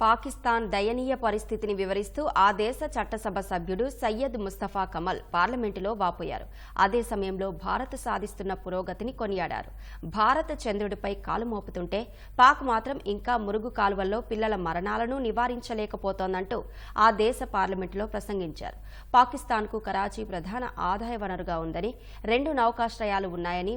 పాకిస్తాన్ దయనీయ పరిస్థితిని వివరిస్తూ ఆ దేశ చట్టసభ సభ్యుడు సయ్యద్ ముస్తఫా కమల్ పార్లమెంటులో వాపోయారు. అదే సమయంలో భారత్ సాధిస్తున్న పురోగతిని కొనియాడారు. భారత్ చంద్రుడిపై కాలు మోపుతుంటే పాక్ మాత్రం ఇంకా మురుగు కాలువల్లో పిల్లల మరణాలను నివారించలేకపోతోందంటూ ఆ దేశ పార్లమెంటులో ప్రసంగించారు. పాకిస్తాన్కు కరాచీ ప్రధాన ఆదాయ వనరుగా ఉందని రెండు నౌకాశ్రయాలు ఉన్నాయని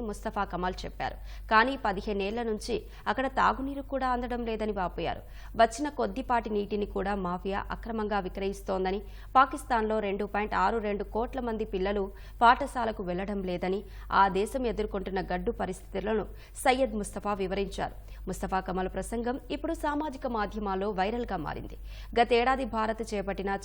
ముస్తఫా కమల్ చెప్పారు. కానీ పదిహేనేళ్ళ నుంచి అక్కడ తాగునీరు కూడా అందడం లేదని వాపోయారు. వచ్చిన కొద్దిపాటి నీటిని కూడా మాఫియా అక్రమంగా విక్రయిస్తోందని పాకిస్తాన్లో రెండు పాయింట్ ఆరు రెండు కోట్ల మంది పిల్లలు పాఠశాలకు వెళ్ళడం లేదని ఆ దేశం ఎదుర్కొంటున్న గడ్డు పరిస్థితులను సయ్యద్ ముస్తఫా వివరించారు. ముస్తఫా కమల్ ప్రసంగం ఇప్పుడు సామాజిక మాధ్యమాల్లో వైరల్గా మారింది. గతేడాది భారత్ చేపట్టిన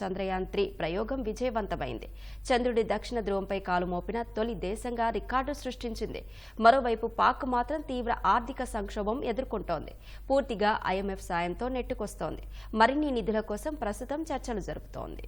చంద్రయాన్ త్రీ ప్రయోగం విజయవంతమైంది. చంద్రుడి దక్షిణ ధ్రువంపై కాలు మోపిన తొలి దేశంగా రికార్డు సృష్టించింది. మరోవైపు పాక్ మాత్రం తీవ్ర ఆర్థిక సంక్షోభం ఎదుర్కొంటోంది. పూర్తిగా ఐఎంఎఫ్ సాయంతో నెట్టుకొస్తోంది. మరిన్ని నిధుల కోసం ప్రస్తుతం చర్చలు జరుపుతోంది.